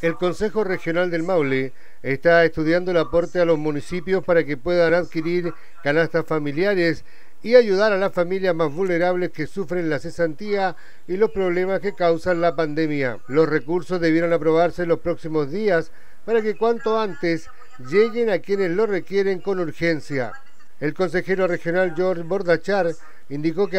El Consejo Regional del Maule está estudiando el aporte a los municipios para que puedan adquirir canastas familiares y ayudar a las familias más vulnerables que sufren la cesantía y los problemas que causan la pandemia. Los recursos debieron aprobarse en los próximos días para que cuanto antes lleguen a quienes lo requieren con urgencia. El consejero regional George Bordachar indicó que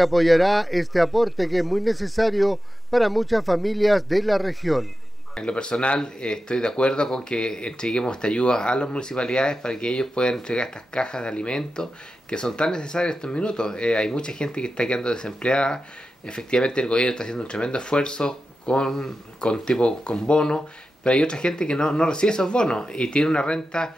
apoyará este aporte que es muy necesario para muchas familias de la región. En lo personal eh, estoy de acuerdo con que entreguemos esta ayuda a las municipalidades para que ellos puedan entregar estas cajas de alimentos que son tan necesarias estos minutos. Eh, hay mucha gente que está quedando desempleada. Efectivamente el gobierno está haciendo un tremendo esfuerzo con, con tipo con bono, pero hay otra gente que no, no recibe esos bonos y tiene una renta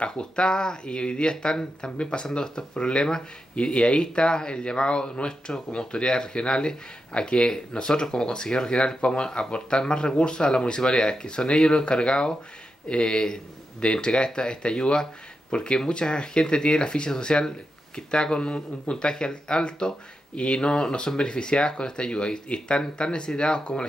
ajustadas y hoy día están también pasando estos problemas y, ahí está el llamado nuestro como autoridades regionales a que nosotros como consejeros regionales podamos aportar más recursos a las municipalidades, que son ellos los encargados eh, de entregar esta, esta ayuda, porque mucha gente tiene la ficha social que está con un, puntaje alto y no, no, son beneficiadas con esta ayuda y, y, están tan necesitados como la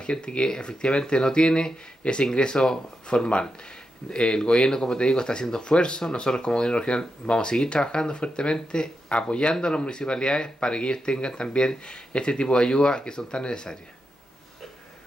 gente que efectivamente no tiene ese ingreso formal. El gobierno, como te digo, está haciendo esfuerzo. Nosotros como gobierno regional vamos a seguir trabajando fuertemente, apoyando a las municipalidades para que ellos tengan también este tipo de ayuda que son tan necesarias.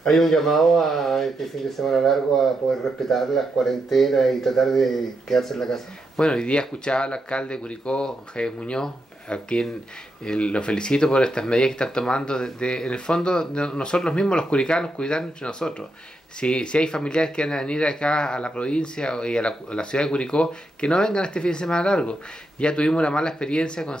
Hay un llamado a este fin de semana largo a poder respetar las cuarentenas y tratar de quedarse en la casa. Bueno, hoy día escuchaba al alcalde de Curicó, Javier Muñoz, a quien eh, lo felicito por estas medidas que están tomando. De, en el fondo, nosotros mismos, los curicanos, cuidarnos entre nosotros. Si, si hay familiares que van a venir acá a la provincia y a la, ciudad de Curicó, que no vengan este fin de semana largo. Ya tuvimos una mala experiencia con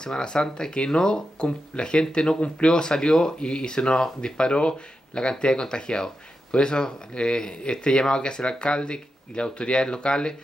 Semana Santa, que no la gente no cumplió, salió y, se nos disparó la cantidad de contagiados. Por eso, eh, este llamado que hace el alcalde y las autoridades locales,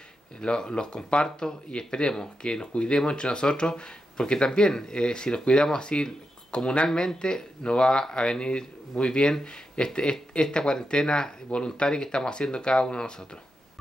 los comparto y esperemos que nos cuidemos entre nosotros porque también eh, si nos cuidamos así comunalmente nos va a venir muy bien este, esta cuarentena voluntaria que estamos haciendo cada uno de nosotros.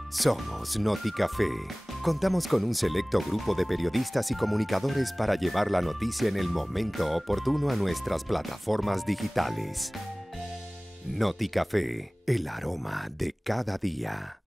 Somos Noticafé. Contamos con un selecto grupo de periodistas y comunicadores para llevar la noticia en el momento oportuno a nuestras plataformas digitales. Noticafé, el aroma de cada día.